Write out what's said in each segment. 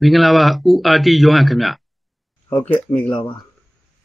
မင်္ဂလာပါဦးအာတီယောဟန်ခင်ဗျဟုတ်ကဲ့မင်္ဂလာပါ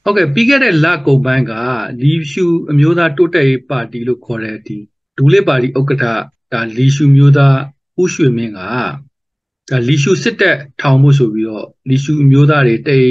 ဟုတ်ကဲ့ပြီးခဲ့တဲ့လကုန်ပိုင်းကလီရှူအမျိုးသားတိုးတက်ရေးပါတီလို့ခေါ်တဲ့ဒီဒူလေးပါတီဥက္ကဋ္ဌဒါလီရှူမျိုးသားဦးရွှေမင်းကဒါလီရှူစစ်တပ်ထောင်မှုဆိုပြီးတော့လီရှူမျိုးသားတွေတိတ်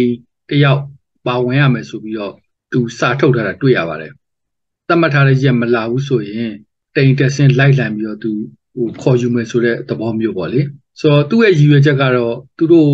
တယောက်ပါဝင်ရမယ်ဆိုပြီးတော့သူစာထုတ်ထားတာတွေ့ရပါတယ်သတ်မှတ်ထားတဲ့ရက်မလာဘူးဆိုရင်တိန်တက်ဆင်းလိုက်လံပြီးတော့သူဟိုခေါ်ယူမယ်ဆိုတဲ့သဘောမျိုးပေါ့လေ ဆိုတော့သူ့ရဲ့ရည်ရွယ်ချက်ကတော့သူတို့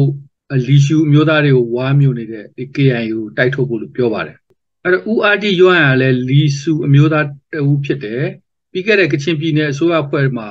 လီရှူမျိုးသားတွေကိုဝါမျိုးနေတဲ့ KIA ကိုတိုက်ထုတ်ဖို့လို့ပြောပါတယ်အဲ့တော့ URD ရွမ်းရလဲလီရှူအမျိုးသားတဦးဖြစ်တယ်ပြီးခဲ့တဲ့ကချင်ပြည်နယ်အစိုးရအဖွဲ့မှာ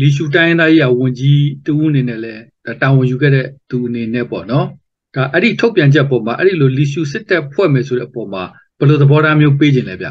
လီရှူတိုင်းသားရေးဝန်ကြီးတဦးအနေနဲ့လဲတာဝန်ယူခဲ့တဲ့သူအနေနဲ့ပေါ့နော်ဒါအဲ့ဒီထုတ်ပြန်ချက်ပေါ်မှာအဲ့ဒီလိုလီရှူစစ်တပ်ဖွဲ့မယ်ဆိုတဲ့အပေါ်မှာဘယ်လိုသဘောထားမျိုးပေးခြင်းလဲဗျ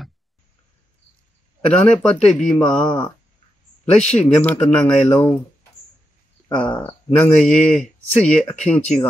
အဲ့ဒါနဲ့ပတ်သက်ပြီးမှလက်ရှိမြန်မာတနင်္ဂနွေလုံး အာနိုင်ငံရေးစစ်ရေးအခင်းချင်းက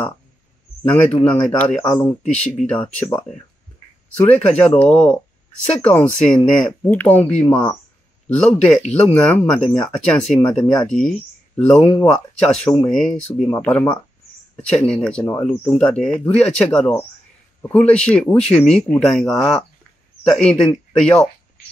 နိုင်ငံသူနိုင်ငံသားတွေအားလုံးသိရှိပြီးသားဖြစ်ပါတယ်ဆိုတဲ့အခါကျတော့စစ်ကောင်စီနဲ့ပူးပေါင်းပြီးမှလုပ်တဲ့လုပ်ငန်းမှန်သမျှအကြံစီမှန်သမျှဒီလုံးဝကြရှုံးမယ်ဆိုပြီးမှဗရမအချက်အနေနဲ့ကျွန်တော်အဲ့လိုသုံးသပ်တယ်ဒုတိယအချက်ကတော့အခုလက်ရှိဦးရွှေမီကူတိုင်ကတအိမ်တယောက်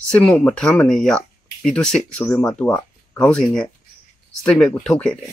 စစ်မှုမထမ်းမနေရပြည်သူစစ်ဆိုပြီးမှသူကခေါင်းစဉ်နဲ့ statement ကိုထုတ်ခဲ့တယ်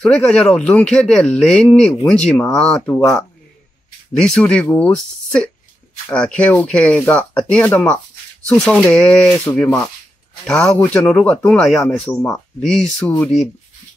ဆိုတဲ့အခါကျတော့လွန်ခဲ့တဲ့၄နှစ်ဝန်းကျင်မှာသူကလီဆူဒီကိုစစ်အဲခဲအိုခဲကအတင်းအဓမ္မဆူဆောင်တယ်ဆိုပြီးမှဒါကိုကျွန်တော်တို့ကတွန်းလာရမယ်ဆိုမှလီဆူဒီ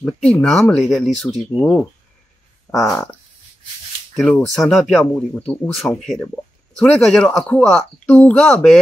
မတိနားမလေတဲ့လီဆူဒီကိုအာဒီလိုဆန္ဒပြမှုတွေကိုသူဥဆောင်ခဲ့တယ်ပေါ့ဆိုတဲ့အခါကျတော့အခုကသူကပဲ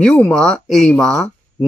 မြို့မှာအိမ်မှာ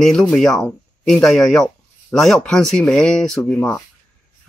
နေလို့မရအောင်အင်တရာရောက်လာရောက်ဖမ်းဆီးမယ်ဆိုပြီးမှ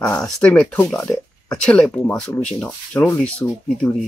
အာ statement ထုတ်လာတဲ့အချက်လက်ပုံမှာဆိုလို့ရှိရင်တော့ကျွန်တော်လီဆူပြည်သူတွေ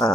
အာ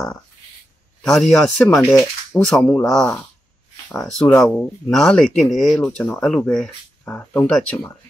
ဒါဒီဟာစစ်မှန်တဲ့ဥဆောင်မှုလားအာဆိုတာကိုနားလေတင့်တယ်လို့ကျွန်တော်အဲ့လိုပဲအာသုံးသပ်ချင်ပါတယ်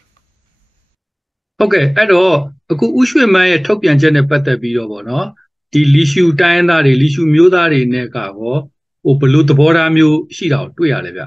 ဟုတ်ကဲ့အဲ့တော့အခုဥရွှေမန်းရဲ့ထုတ်ပြန်ချက်နဲ့ပတ်သက်ပြီးတော့ဗောနော်ဒီလီရှူတိုင်းသားတွေလီရှူမျိုးသားတွေနဲ့ကရောဟိုဘလို့သဘောထားမျိုးရှိတာကိုတွေ့ရတယ်ဗျ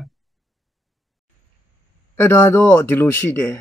အဲ့ဒါတော့ဒီလိုရှိတယ်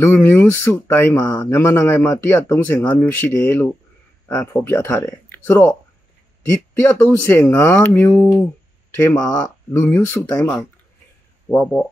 လူမျိုးစုတိုင်းမှာမြန်မာနိုင်ငံမှာ135မျိုးရှိတယ်လို့အဖော်ပြထားတယ်ဆိုတော့ဒီ135မျိုးထဲမှာလူမျိုးစုတိုင်းမှာဟောပေါ့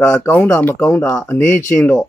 ဒါကောင်းတာမကောင်းတာအနေချင်းတော့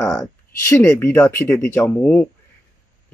အာရှိနေပြီးသားဖြစ်တဲ့တကြောင်မို့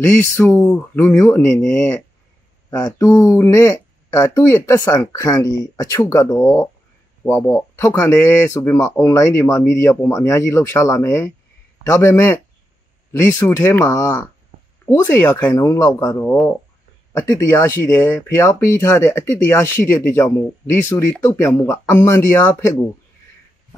လီဆူလူမျိုးအနေနဲ့အာသူနဲ့အာသူ့ရဲ့တက်ဆန်ခံဒီအချုပ်ကတော့ဟောပေါ့ထောက်ခံတယ်ဆိုပြီးမှ online တွေမှာမီဒီယာပေါ်မှာအများကြီးလှုပ်ရှားလာမယ် ဒါပေမဲ့လီဆူထဲမှာ90ရာခိုင်နှုန်းလောက်ကတော့အတိတ်တရားရှိတယ်ဖျားပေးထားတဲ့အတိတ်တရားရှိတဲ့တကြောင်မို့လီဆူဒီတုတ်ပြန်မှုကအမှန်တရားဖက်ကို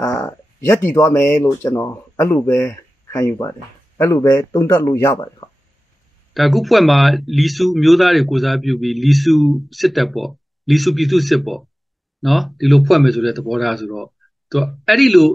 အာရက်တည်သွားမယ်လို့ကျွန်တော်အဲ့လိုပဲခံယူပါတယ်အဲ့လိုပဲတုံ့တက်လို့ရပါတယ်ခါဒါခုဖွဲ့မှာလီဆူမျိုးသားတွေကိုစားပြုပြီးလီဆူစစ်တပ်ပေါ့လီဆူပြည်သူစစ်ပေါ့နော်ဒီလိုဖွဲ့မယ်ဆိုတဲ့သဘောထားဆိုတော့သူအဲ့ဒီလို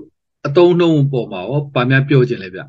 အတုံးနှုံးပေါ်မှာရောဗာများပြောခြင်းလဲဗျ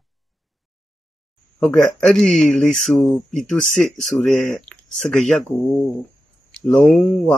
ဟုတ်ကဲ့အဲ့ဒီလီဆူပြည်သူစစ်ဆိုတဲ့စကရက်ကိုလုံးဝ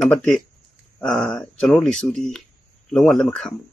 နံပါတ်1အာကျွန်တော်လီဆူဒီလုံးဝလက်မခံဘူး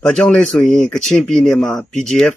။ဘာကြောင့်လဲဆိုရင်ကချင်ပြည်နယ်မှာ BGF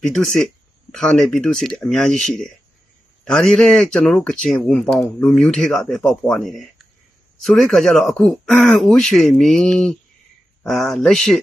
ပြည်သူစစ်ဌာနေပြည်သူစစ်အများကြီးရှိတယ်။ဒါတွေလည်းကျွန်တော်တို့ကချင်ဝန်ပေါင်းလူမျိုးတွေကပဲပေါက်ပွားနေတယ်။ဆိုတဲ့အခါကျတော့အခုဦးရွှေမင်းအာလက်ရှိ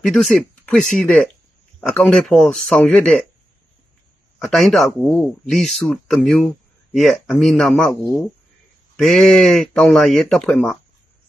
ပြည်သူစစ်ဖွဲ့စည်းတဲ့အကောင့်တွေပေါ်ဆောင်ရွက်တဲ့အတိုင်းတာကိုလီစုတမျိုးရဲ့အမည်နာမကိုဘယ်တောင်လာရဲတပ်ဖွဲ့မှ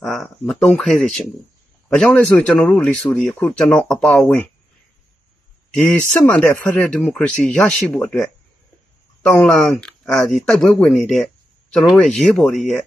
အာမတုံးခိုင်းစေချင်ဘူး။ဘာကြောင့်လဲဆိုရင်ကျွန်တော်တို့လီစုဒီအခုကျွန်တော်အပါဝင်ဒီစစ်မှန်တဲ့ Federal Democracy ရရှိဖို့အတွက်တောင်လန်အာဒီတိုက်ပွဲဝင်နေတဲ့ကျွန်တော်တို့ရဲ့ရေးပေါ်တွေရဲ့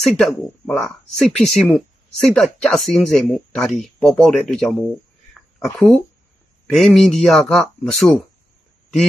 စိတ်ဓာတ်ကိုမလားစိတ်ဖြစ်စီမှုစိတ်ဓာတ်ကြဆင်းစေမှုဒါဒီပေါ်ပေါက်တဲ့အတွက်ကြောင့်မို့ အခုဘယ်မီဒီယာကမစိုးဒီ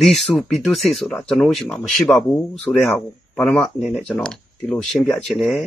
လီဆူပီတုစစ်ဆိုတာကျွန်တော်ရှိမှမရှိပါဘူးဆိုတဲ့ဟာကိုဘာမှအနေနဲ့ကျွန်တော်ဒီလိုရှင်းပြခြင်းတယ်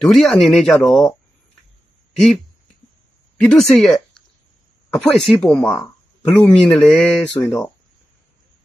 ဒုတိယအနေနဲ့ကြတော့ဒီပီတုစစ်ရဲ့အဖွဲ့အစည်းပေါ်မှာဘယ်လိုမြင်တယ်လဲဆိုရင်တော့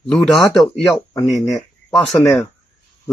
လူသားတော့ရောက်အနေနဲ့ personal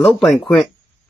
လောက်ပိုင်ခွင့်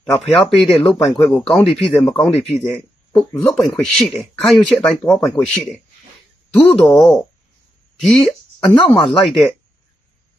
ဒါဖျားပေးတဲ့လောက်ပိုင်ခွင့်ကိုကောင်းတယ်ဖြစ်တယ်မကောင်းတယ်ဖြစ်တယ်ပုတ်လောက်ပိုင်ခွင့်ရှိတယ်ခံယူချက်အတိုင်းတွားပိုင်ခွင့်ရှိတယ် သို့တော့ဒီအနောက်မှာလိုက်တဲ့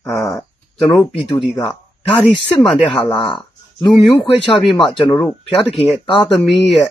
အာကျွန်တော်တို့ပြည်သူတွေကဒါဒီစစ်မှန်တဲ့ဟာလားလူမျိုးခွဲခြားပြီးမှကျွန်တော်တို့ဘုရားသခင်ရဲ့တာသမီရဲ့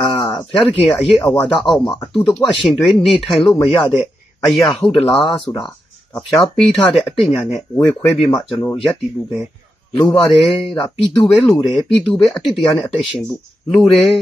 အာဘုရားသခင်ရဲ့အရေးအဝါဒအောက်မှာအတူတကွရှင်တွဲနေထိုင်လို့မရတဲ့အရာဟုတ်တလားဆိုတာဒါဘုရားပေးထားတဲ့အတိညာနဲ့ဝေခွဲပြီးမှကျွန်တော်ရက်တီလူပဲလိုပါတယ်ဒါပြည်သူပဲလိုတယ်ပြည်သူပဲအတိတ်တရားနဲ့အသက်ရှင်ဖို့လိုတယ်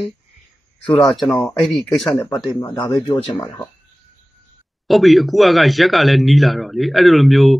ဆိုတာကျွန်တော်အဲ့ဒီကိစ္စနဲ့ပတ်သက်မှဒါပဲပြောချင်ပါတယ်ဟုတ် ဟုတ်ပြီအခုကရက်ကလည်းနီးလာတော့လေအဲ့ဒီလိုမျိုး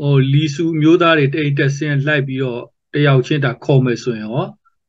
ဟိုလီစုမျိုးသားတွေတိတ်တက်ဆင်းလိုက်ပြီးတော့တယောက်ချင်းတာခေါ်မယ်ဆိုရင်ရော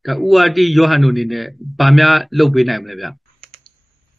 ဒါဥအာတိယောဟန်တို့အနေနဲ့ဗာများလုပ်ပေးနိုင်မလဲဗျ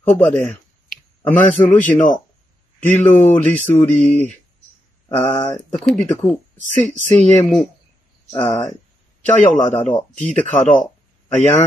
ဟုတ်ပါတယ်အမှန်ဆိုလို့ရှိရင်တော့ဒီလိုလီဆူဒီအာတစ်ခုပြီးတစ်ခုစိစင်ရဲမှုအာကြောက်ရောက်လာတာတော့ဒီတစ်ခါတော့အရန်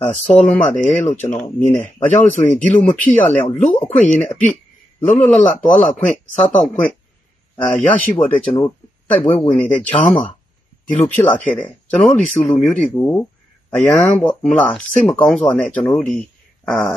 အာဆောလုံးပါတယ်လို့ကျွန်တော်မြင်တယ်။ဘာကြောင့်လဲဆိုရင်ဒီလိုမဖြစ်ရလဲအောင်လို့အခွင့်အရေးနဲ့အပြည့် လုံးလုံးလတ်လတ်တွာလာခွင့်စားတော့ခွင့်အာရရှိဖို့အတွက်ကျွန်တော်တိုက်ပွဲဝင်နေတဲ့ဂျားမှာဒီလိုဖြစ်လာခဲ့တယ်။ကျွန်တော်လီဆူလူမျိုးတွေကိုအရန်ပေါ့မလားစိတ်မကောင်းစွာနဲ့ကျွန်တော်တို့ဒီအာ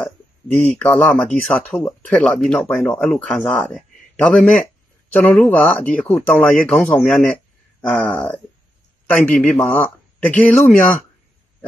ဒီကာလမှာဒီစာထုတ်ထွက်လာပြီးနောက်ပိုင်းတော့အဲ့လိုခံစားရတယ်။ဒါပေမဲ့ကျွန်တော်တို့ကဒီအခုတောင်လာရဲခေါင်းဆောင်များနဲ့အာတိုင်ပင်ပြီးမှတကယ်လို့များ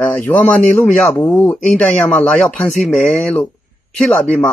အဲရွာမှာနေလို့မရဘူးအိမ်တိုင်ရမှာလာရောက်ဖမ်းဆီးမယ်လို့ဖြစ်လာပြီးမှ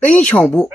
တင်းချောင်ဖို့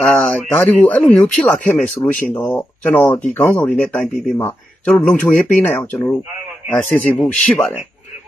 အာဒါဒီကိုအဲ့လိုမျိုးဖြစ်လာခဲ့မယ်ဆိုလို့ရှိရင်တော့ကျွန်တော်ဒီခေါင်းဆောင်တွေနဲ့တိုင်ပင်ပြီးမှကျွန်တော်လုံခြုံရေးပေးနိုင်အောင်ကျွန်တော်တို့အဲစင်စီဖို့ရှိပါတယ်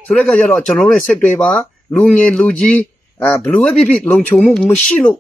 ဆိုတဲ့အခါကျတော့ကျွန်တော်တို့ရဲ့စစ်တွေပါလူငယ်လူကြီးအဲဘလူးပဲဖြစ်ဖြစ်လုံခြုံမှုမရှိလို့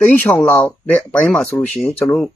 တင်းချောင်လာတဲ့အပိုင်းမှာဆိုလို့ရှိရင်ကျွန်တော်တို့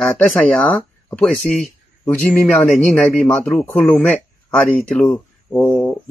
အဲတက်ဆိုင်ရာအဖွဲ့အစည်းလူကြီးမိများနဲ့ညှိနှိုင်းပြီးမှသူတို့ခွန်လုံမဲ့ဟာဒီဒီလိုဟို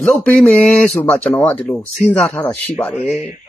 လုတ်ပေးမယ်ဆိုမှကျွန်တော်ကဒီလိုစဉ်းစားထားတာရှိပါတယ်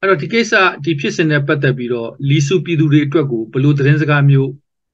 အဲ့တော့ဒီကိစ္စဒီဖြစ်စဉ်နဲ့ပတ်သက်ပြီးတော့လီစုပြည်သူတွေအတွက်ကိုဘယ်လိုသတင်းစကားမျိုး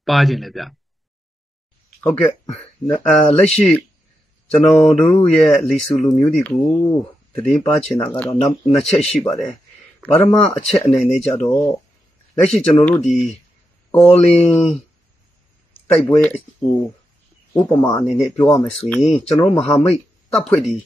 ပါခြင်းလဲဗျဟုတ်ကဲ့အဲလက်ရှိကျွန်တော်တို့ရဲ့လီဆူလူမျိုးတွေကိုတည်င်းပါချင်တာကတော့နှစ်ချက်ရှိပါတယ်ပထမအချက်အနေနဲ့ကြတော့လက်ရှိကျွန်တော်တို့ဒီ calling တိုက်ပွဲဟိုဥပမာအနေနဲ့ပြောရမယ်ဆိုရင်ကျွန်တော်တို့မဟာမိတ်တပ်ဖွဲ့ဒီ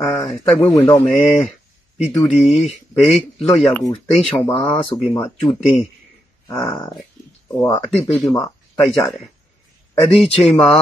အာတိုက်ပွဲဝင်တော့မယ် ပြည်သူဒီဘေးလွတ်ရာကိုတင်းချောင်ပါဆိုပြီးမှကျူတင်အာဟိုအတိတ်ပေးပြီးမှတိုက်ကြတယ်အဲ့ဒီအချိန်မှာ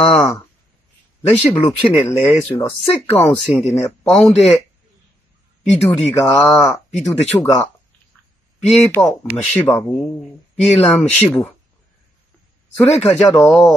လက်ရှိဘလို့ဖြစ်နေလဲဆိုရင်တော့စစ်ကောင်စင်တွေနဲ့ပေါင်းတဲ့ပြည်သူတွေကပြည်သူတချို့ကပြေးပေါက်မရှိပါဘူးပြေးလမ်းမရှိဘူးဆိုတဲ့ခါကျတော့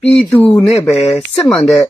ပြည်သူနဲ့ပဲစစ်မှန်တဲ့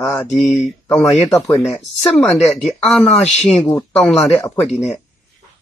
အာဒီတောင်လာရဲတပ်ဖွဲ့နဲ့စစ်မှန်တဲ့ဒီအာနာရှင်ကိုတောင်လာတဲ့အဖွဲ့ဒီနဲ့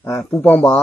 အာပူပေါင်းပါ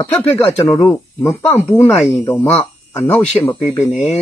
အဖက်ဖက်ကကျွန်တော်တို့မပန့်ပူးနိုင်ရင်တော့မှအနောက်ရှေ့မပေးပေးနဲ့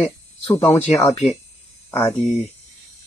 ဆူတောင်းခြင်းအဖြစ်အာဒီ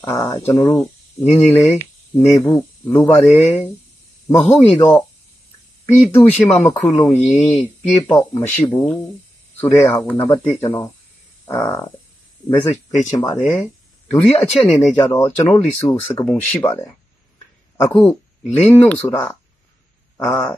အာကျွန်တော်တို့ငင်းငင်းလေးနေဖို့လိုပါတယ်မဟုတ်ရင်တော့ပြည်သူရှင်မမခုလုံးရင်ပြေးပေါက်မရှိဘူးဆိုတဲ့ဟာကိုနံပါတ်1ကျွန်တော်အာ message ပေးချင်ပါတယ် ဒုတိယအချက်အနေနဲ့ကြတော့ကျွန်တော်လီဆူစကပုံရှိပါတယ်အခုလင်းနုဆိုတာအာ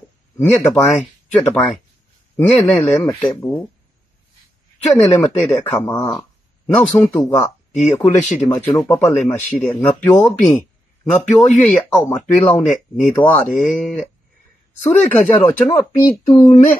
ညက်တစ်ပိုင်းကြွက်တစ်ပိုင်းညက်နဲ့လည်းမတက်ဘူးကြွက်နဲ့လည်းမတက်တဲ့အခါမှာနောက်ဆုံးသူကဒီအခုလက်ရှိဒီမှာကျွန်တော်ပပလည်းမှရှိတဲ့ငပြောပင်ငပြောရွရဲ့အောက်မှာတွေးလောင်းတဲ့နေသွားတယ်တဲ့ဆိုတဲ့အခါကျတော့ကျွန်တော်ပြည်သူနဲ့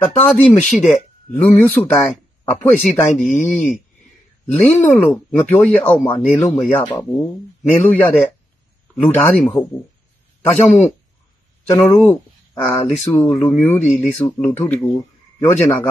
တသားသည်မရှိတဲ့လူမျိုးစုတိုင်းအဖွဲ့အစည်းတိုင်းဒီ လင်းလို့လို့ငပြောရဲ့အောက်မှာနေလို့မရပါဘူးနေလို့ရတဲ့လူသားတွေမဟုတ်ဘူးဒါကြောင့်မို့ကျွန်တော်တို့အာလီဆူလူမျိုးတွေလီဆူလူထုတွေကိုပြောချင်တာက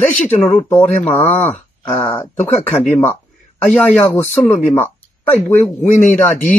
လက်ရှိကျွန်တော်တို့တောထဲမှာအာဒုက္ခခံပြီးမှအရာရာကိုဆွတ်လွတ်ပြီးမှတိုက်ပွဲဝင်နေတာဒီ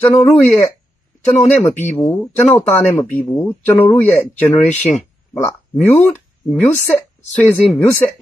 ကျွန်တော်တို့ရဲ့ကျွန်တော်နဲ့မပြီးဘူးကျွန်တော်သားနဲ့မပြီးဘူးကျွန်တော်တို့ရဲ့ generation မလားမျိုးမျိုးဆက်ဆွေစဉ်မျိုးဆက်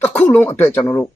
တစ်ခုလုံးအတွက်ကျွန်တော်တို့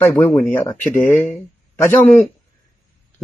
တိုက်ပွဲဝင်နေရတာဖြစ်တယ်။ဒါကြောင့်မို့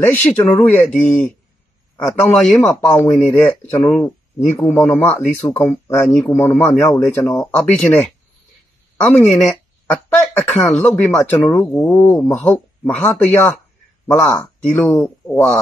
လက်ရှိကျွန်တော်တို့ရဲ့ဒီတောင်လာရင်းမှာပါဝင်နေတဲ့ကျွန်တော်တို့ညီကူမောင်နှမလီဆူကောင်ညီကူမောင်နှမများကိုလည်းကျွန်တော်အားပေးခြင်းနဲ့အမငင်နဲ့အတိုက်အခန့်လုပ်ပြီးမှကျွန်တော်တို့ကိုမဟုတ်မဟာတရားမလားဒီလိုဟိုဟာ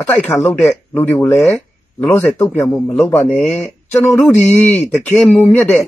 အတိုက်အခန့်လုပ်တဲ့လူတွေကိုလည်းလောလောဆယ်တုတ်ပြန်မှုမလုပ်ပါနဲ့ကျွန်တော်တို့ဒီတကယ်မူမြတ်တဲ့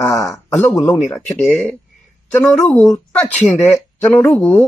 အာအလုပ်ကိုလုပ်နေတာဖြစ်တယ် ကျွန်တော်တို့ကိုတတ်ချင်တဲ့ကျွန်တော်တို့ကို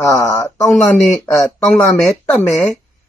အာတောင်းလာနေအဲတောင်းလာမယ်တတ်မယ်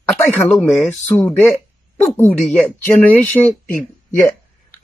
အတိုက်ခံလုပ်မယ်စူတဲ့ပုဂ္ဂိုလ်တွေရဲ့ generation ဒီရဲ့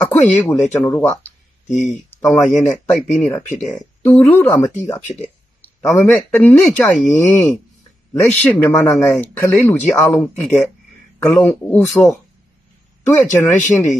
အခွင့်အရေးကိုလည်းကျွန်တော်တို့ကဒီတောင်းလာရင်းနဲ့တိုက်ပေးနေတာဖြစ်တယ်သူတို့တာမတိတာဖြစ်တယ်ဒါပေမဲ့တနေ့ကျရင်လက်ရှိမြန်မာနိုင်ငံခလေးလူကြီးအားလုံးတည်တဲ့ဂလုံဦးစောသူ့ရဲ့ generation တွေ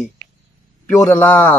ပြောသလား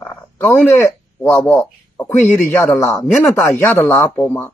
အာကောင်းတဲ့ဟွာပေါ့ အခွင့်အရေးတွေရသလားမျက်နှာตาရသလားပေါ်မှာ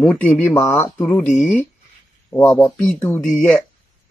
မူတင်ပြီးမှသူတို့ဒီဟွာပေါ့ပြည်သူတွေရဲ့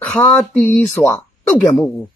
ခါတီးစွာတုတ်ပြန်မှုကို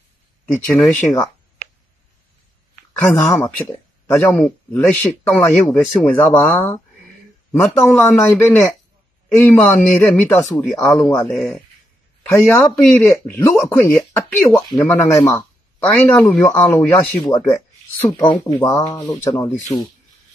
ဒီ generation ကခံစားရမှာဖြစ်တယ်ဒါကြောင့်မို့လက်ရှိတောင်းလာရေးကိုပဲစိတ်ဝင်စားပါမတောင်းလာနိုင်ပဲနဲ့အိမ်မှာနေတဲ့မိသားစုတွေအားလုံးကလည်းဖျားပေးတဲ့လူအခွင့်ရဲ့အပြည့်အဝမြန်မာနိုင်ငံမှာတိုင်းသားလူမျိုးအားလုံးရရှိဖို့အတွက်ဆုတောင်းကူပါလို့ကျွန်တော်လိစု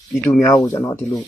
ပြည်သူများကိုကျွန်တော်ဒီလို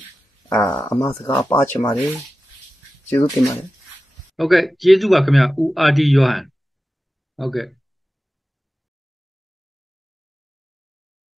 အာအမစကားပါချင်ပါတယ်ကျေးဇူးတင်ပါတယ်ဟုတ်ကဲ့ကျေးဇူးပါခင်ဗျဦးအာဒီယောဟန်ဟုတ်ကဲ့